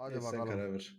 Hadi Neyse, bakalım. karar ver.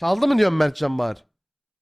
Çaldı mı diyorum Mertcan Bahar?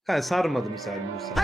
Ha sarmadı misal Musa.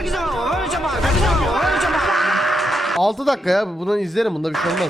6 dakika ya bunu izlerim bunda bir şey olmaz.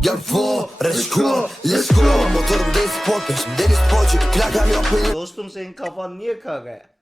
Gel for, let's go, let's go Motorum değil spor peşimde sporcu Plakam yok benim Dostum senin kafan niye kare?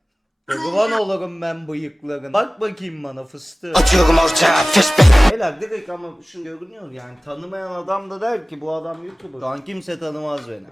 Kurban olurum ben bıyıkların. Bak bakayım bana fıstığı. Açıyorum ortaya flashback Beyler direkt ama şunu görünüyor yani tanımayan adam da der ki bu adam YouTuber. Şu an kimse tanımaz beni.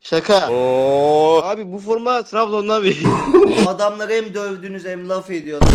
Şaka. Abi bu forma Trabzon'dan bir adamları hem dövdünüz hem laf ediyorsunuz.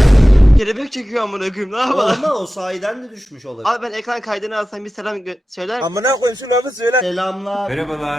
kelebek çekiyor amına koyayım ne yapalım? Ama o sahiden de düşmüş olabilir. Abi ben ekran kaydını alsam bir selam gö- söyler? Amına koyayım şu lafı söyle Selamlar.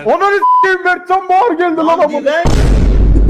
Ananı s**eyim Mertcan Bahar geldi lan ama. Ben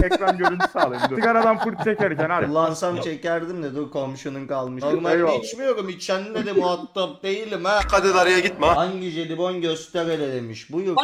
ekran görüntüsü alayım dur. Sigaradan fırt çekerken hadi. kullansam çekerdim de dur komşunun kalmış. Normalde Eyvallah. içmiyorum içenle de muhatap değilim ha. Kadın araya gitme Hangi jelibon göster hele demiş. Buyur.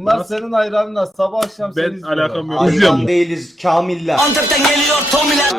Bunlar senin hayranına sabah akşam seni Ben izliyorlar. alakam yok. Hayvan değiliz kamiller. Antep'ten geliyor Tomiler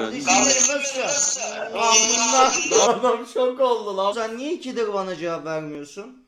Adam şok oldu lan. Sen niye ikidir bana cevap vermiyorsun?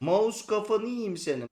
Mouse kafanı yiyeyim senin.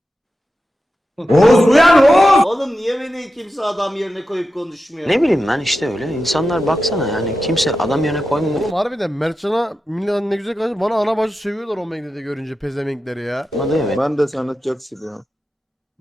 Oğuz uyan Oğuz! Oğlum niye beni kimse adam yerine koyup konuşmuyor? Ne bileyim ben işte öyle. İnsanlar baksana yani kimse adam yerine koymadı Oğlum harbiden Mertcan'a millet ne güzel karşı bana ana bacı sövüyorlar o Megne'de görünce pezevenkleri ya. evet. Ben de sana çok seviyorum.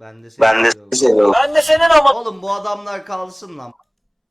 Ben de seni Ben de seviyorum. seviyorum Ben de senin ama. Oğlum bu adamlar kalsın lan.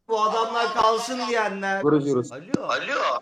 Bu adamlar kalsın diyenler. Vuruyoruz. Alo. Alo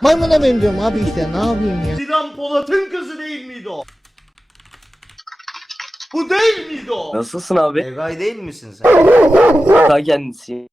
Maymuna benziyorum abi işte ne yapayım ya. Sinan Polat'ın kızı değil miydi o? Bu değil miydi o? Nasılsın abi? Egay değil misin sen? Ta kendisi.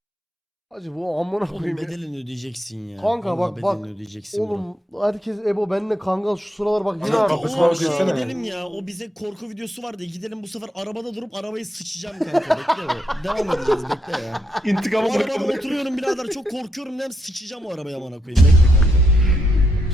Hacı bu amına koyayım. ya. bedelini ödeyeceksin ya. Kanka bak, Vallahi bak. bedelini ödeyeceksin Oğlum herkes Ebo benle kangal şu sıralar bak yine Kanka, o bakıyorsun şeye ya. gidelim ya. O bize korku videosu vardı. Gidelim bu sefer arabada durup arabayı sıçacağım kanka. Bekle o. Devam edeceğiz bekle ya. O İntikamı arabada bırakalım. oturuyorum birader çok korkuyorum. Nem sıçacağım o arabaya amına koyayım. Bekle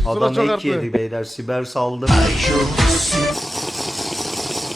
kanka. Adam çok ek haklı. yedi beyler siber saldırı.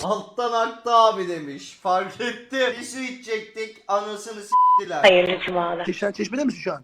Alttan aktı abi demiş. Fark etti. Bir su içecektik anasını s**tiler. Hayırlı cumalar. Sen çeşmede misin şu an?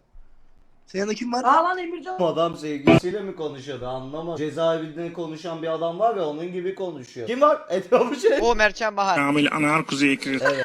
Senin yanında kim var? Aa lan Emircan. Bu adam sevgilisiyle mi konuşuyordu anlamadım. Cezaevinde konuşan bir adam var ya onun gibi konuşuyor. Kim var? Etrafı şey. O Mertcan Bahar. Kamil anar kuzey kırık. Evet.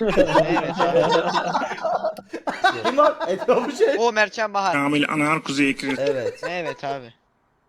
Kim var? Etrafı şey. O Mertcan Bahar. Kamil anar kuzey kırık. Evet. Evet abi.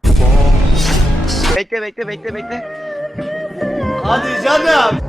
Bekle bekle bekle bekle. Hadi canım.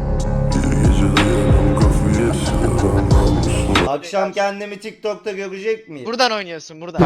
Akşam kendimi TikTok'ta görecek miyim? Buradan oynuyorsun buradan.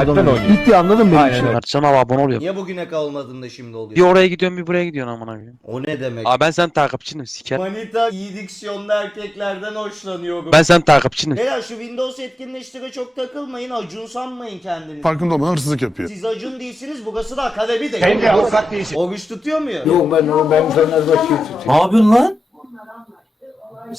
Mertcan abi abone oluyor. Niye bugüne kalmadın da şimdi Bir oluyor? oraya gidiyorsun bir buraya gidiyorsun amına koyayım. O ne demek? Abi ben sen takipçinim siker. Manita iyi diksiyonlu erkeklerden hoşlanıyorum. Ben sen takipçinim. Beyler şu Windows etkinleştire çok takılmayın. Acun sanmayın kendinizi. Farkında olmadan hırsızlık yapıyor. Siz Acun değilsiniz burası da akademi değil. Sen de avukat değilsin. Oruç tutuyor mu? Yok ben ben Fenerbahçe'yi tutuyorum. Ne yapıyorsun lan?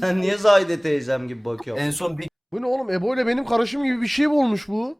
Sen niye Zahide teyzem gibi bakıyorsun? En son bir Bu ne oğlum Ebo ile benim karışım gibi bir şey mi olmuş bu?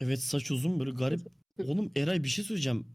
Evet saç uzun böyle garip. Oğlum Eray bir şey söyleyeceğim.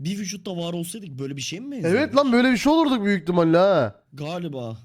Bir vücutta var olsaydık böyle bir şey mi benziyor? Evet lan böyle bir şey olurduk büyük ihtimalle ha. Galiba.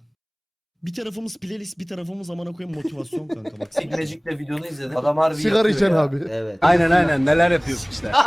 Bir tarafımız playlist bir tarafımız amına koyayım motivasyon kanka bak. Siglecik'le videonu izledim. Adam harbi Sigara yapıyor içen ya. abi. Evet. Aynen aynen neler yapıyor işte.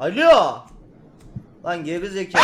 Alo. Lan geri zekalı.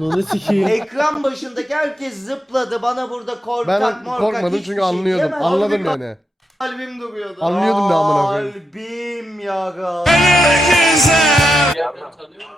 Onu sikeyim. Ekran başındaki herkes zıpladı. Bana burada korkak Ben morkak korkmadım hiçbir çünkü şey anlıyordum. diyemem. Anladım Harbi yani. Kalbim duruyordu. Anlıyordum ne amına koyayım. Kalbim yaga.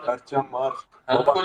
Mertcan var.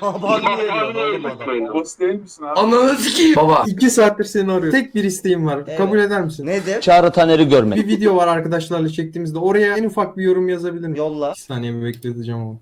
Baban geliyor oğlum adam. Boss değil misin abi? Ananı sikeyim Baba İki saattir seni arıyor. Tek bir isteğim var. Evet. Kabul eder misin? Nedir? Çağrı Taner'i görmek. Bir video var arkadaşlarla çektiğimizde. Oraya en ufak bir yorum yazabilir miyim? Yolla. Bir saniye bir bekleteceğim ama.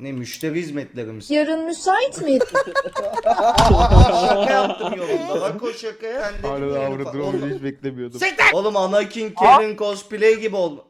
Ne müşteri hizmetlerimiz. Yarın müsait miydin? şaka yaptım yolunda. Bak o şakaya. Ben dedim Hala yani fa- onu Oğlum, hiç beklemiyordum. oğlum Anakin Kevin cosplay gibi oldu.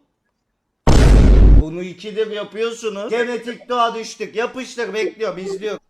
Bunu ikidir yapıyorsunuz. Gene TikTok'a düştük. Yapıştır bekliyorum izliyorum.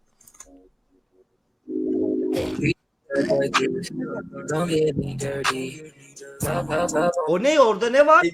O ne orada ne var?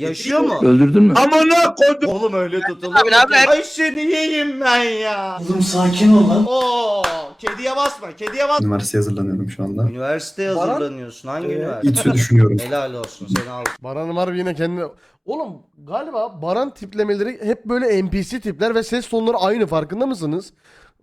Yaşıyor mu? Öldürdün mü? Amına koydum. Oğlum öyle tutulur. Abi ne haber? Ay seni yiyeyim ben ya. Oğlum sakin ol lan Oo, Kediye basma. Kediye basma. Üniversiteye hazırlanıyorum şu anda. Üniversiteye Baran? hazırlanıyorsun. Hangi üniversite? İTÜ düşünüyorum. Helal olsun seni al. Baran'ım harbi yine kendine... Oğlum galiba Baran tiplemeleri hep böyle NPC tipler ve ses tonları aynı farkında mısınız?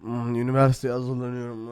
Hmm, üniversiteye hazırlanıyorum.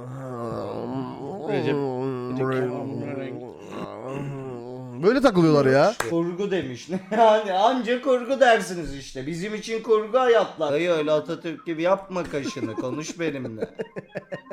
Böyle takılıyorlar ya. Kurgu demiş. yani anca kurgu dersiniz işte. Bizim için kurgu hayatlar. Dayı öyle Atatürk gibi yapma kaşını. Konuş benimle.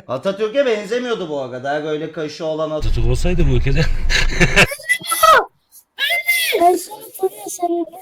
Atatürk'e benzemiyordu bu arada. Öyle kaşı olan Atatürk. olsaydı bu ülkede.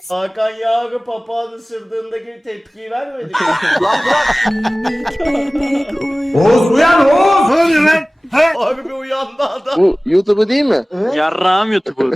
Hakan Yağrı papağan ısırdığındaki tepkiyi vermedi. Oğuz uyan Oğuz! Ne oluyor lan? Harbi uyandı adam. Bu YouTube'u değil mi? Yarrağım YouTube'u.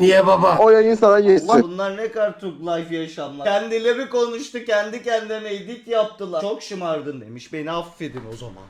Niye baba? o yayın sana geçsin. Ulan bunlar ne kadar Türk life yaşamlar. Kendileri konuştu, kendi kendilerine edit yaptılar. Çok şımardın demiş, beni affedin o zaman.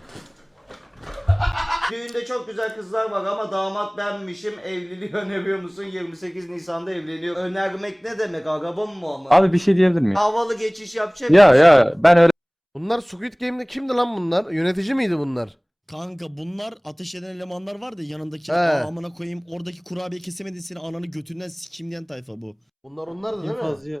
Düğünde çok güzel kızlar var ama damat benmişim. Evliliği öneriyor musun? 28 Nisan'da evleniyor. Önermek ne demek? Arabam mı ama? Abi bir şey diyebilir miyim? Havalı geçiş yapacak Ya mısın? ya ben öyle Bunlar Squid Game'de kimdi lan bunlar? Yönetici miydi bunlar? Kanka bunlar ateş eden elemanlar var da yanındaki He. "Aa, amına koyayım oradaki kurabiye kesemedin seni ananı götünden sikeyim diyen tayfa bu. Bunlar onlardı değil mi?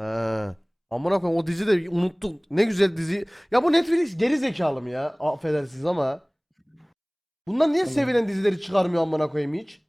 He. Amına koyayım o dizi de unuttuk. Ne güzel dizi. Ya bu Netflix geri zekalı mı ya? Affedersiniz ama. Bunlar niye sevilen dizileri çıkarmıyor amına koyayım hiç?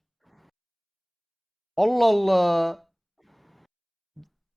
Allah Allah.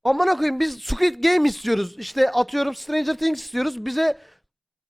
Amına koyayım biz Squid Game istiyoruz. İşte atıyorum Stranger Things istiyoruz. Bize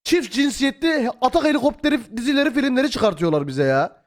çift cinsiyetli atak helikopteri dizileri filmleri çıkartıyorlar bize ya.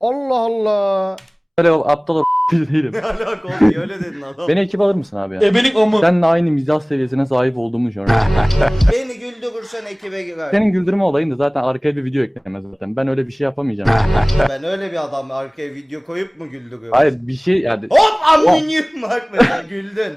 Allah Allah. Öyle aptal o değilim. Ne alaka oğlum? Niye öyle dedin adam? Beni ekip alır mısın abi ya? Ebelik o mu? Seninle aynı mizah seviyesine sahip olduğumu düşünüyorum. Beni güldürürsen ekibe girer. Senin güldürme olayın da zaten arkaya bir video ekleme zaten. Ben öyle bir şey yapamayacağım. Ben öyle bir adam arkaya video koyup mu güldürüyorum? Hayır bir şey yani Hop aminyum bak mesela güldün.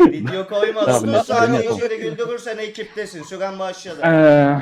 Video koymazsın. Tamam, Bu saniye ne yapalım? şöyle güldürürsen ekiptesin. Süren başladı. Eee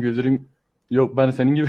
güldürüm yok ben senin gibi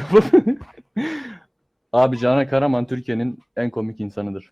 Abi Canan Karaman Türkiye'nin en komik insanıdır.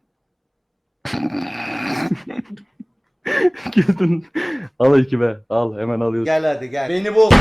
Güldün. Al ekibe. Al hemen alıyorsun. Gel hadi gel. Beni bul.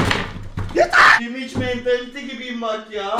Image mentality gibiyim bak ya.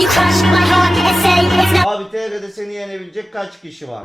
Abi TR'de seni yenebilecek kaç kişi var?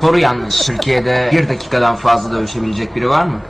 Soru yalnız Türkiye'de bir dakikadan fazla dövüşebilecek biri var mı?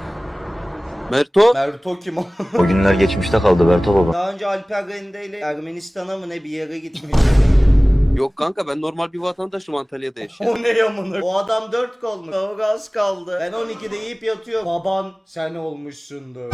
Merto. Merto kim o? O günler geçmişte kaldı Berto baba. Daha önce Alper Rende ile Ermenistan'a mı ne bir yere gitmiş. Yok kanka ben normal bir vatandaşım Antalya'da yaşıyorum. o ne yamını? O adam dört kol mu? Kavga az kaldı. Ben 12'de yiyip yatıyorum. Baban sen olmuşsundur.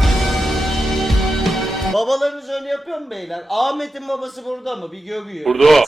Babalarınız öyle yapıyor mu beyler? Ahmet'in babası burada mı? Bir görüyor. Burada.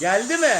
Geldi mi?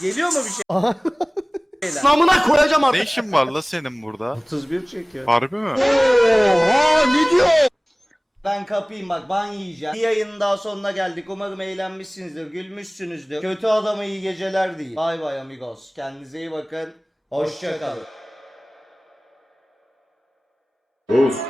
Geliyor mu bir şey? Beyler. Namına koyacağım Ne işin var la senin burada? 31 çekiyor. Harbi mi? Ben kapayım bak ban yiyeceğim. Bir yayının daha sonuna geldik. Umarım eğlenmişsinizdir, gülmüşsünüzdür. Kötü adama iyi geceler değil. Bay bay amigos. Kendinize iyi bakın. Hoşçakalın. Oğuz.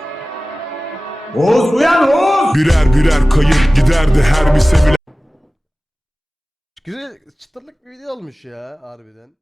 Oğuz uyan Oğuz! Birer birer kayıp giderdi her bir sevilen. Güzel çıtırlık bir video olmuş ya harbiden.